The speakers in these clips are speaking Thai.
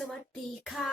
สวัสดีค่ะ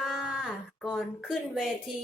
ก่อนขึ้นเวที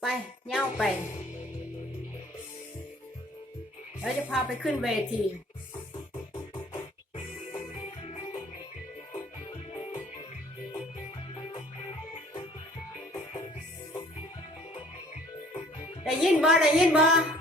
ไปเย่าไปเดี๋ยวจะพาไปขึ้นเวที ได้ยินบ่ได้ยินบ่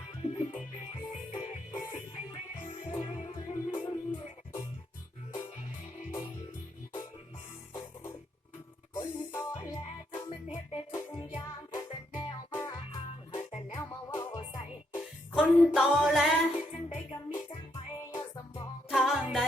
คนต่อแลคิดจังใดก็มีจังไปย้อนสมองทางใด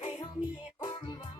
ให้เฮามีความหวัง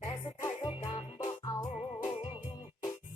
แต่สุดท้ายเขากลับบ่เอา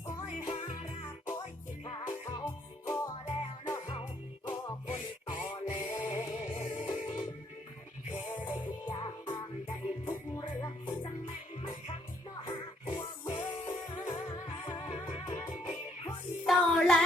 โอ้ยหราโอ้ยขี้ขาดเขาพอแล้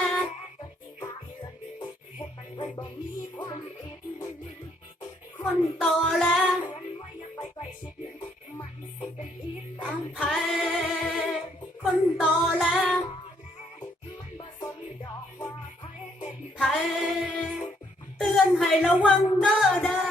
ว ความผิดคนต่อแลเตือนไว้อย่าไปใกล้ชิดมันสิเป็นพิษตั้งไพคนต่อแลมันบ่สนดอกว่าไผเป็นไพเตือนให้ระวังเด้อได้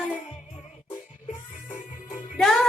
เด้อ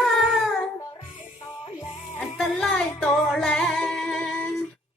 ต่อไรายต่อแหลอันตรายต่อแล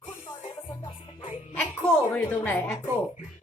คนต่อแลบ่สนดอกสิเป็นไผแอคโคมันอยู่ตรงไหนแอคโค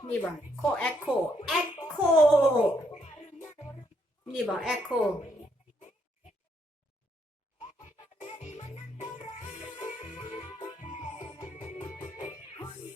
นี่บ่โคแอคโคแอค โค นี่บ่แอคโค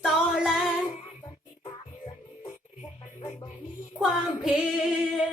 ต่อแลความผิ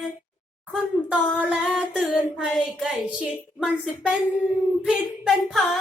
ดคนต่อแลเตือนภัยใกล้ชิด มันสิเป็นพิษเป็นภั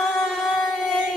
ย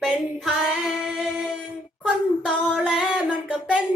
เป็นภัย คนต่อแลมันก็เป็น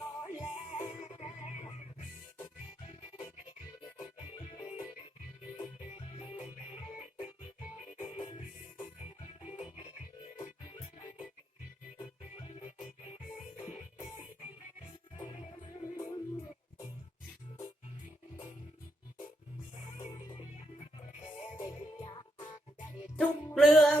ทุกเรื่อง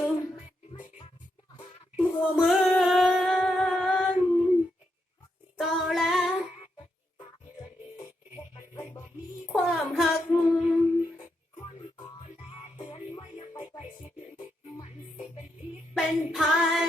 หัวเมืองต่อแลความหักเป็นภัย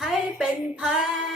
ภัยเป็นภัย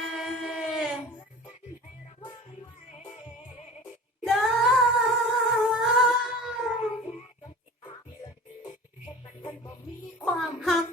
ความหัก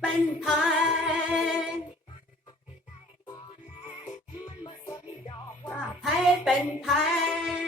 เป็นภัยว่าภัยเป็นภัย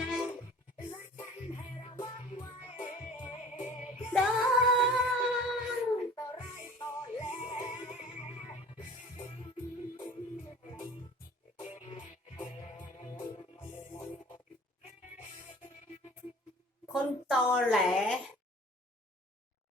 คนตอแหล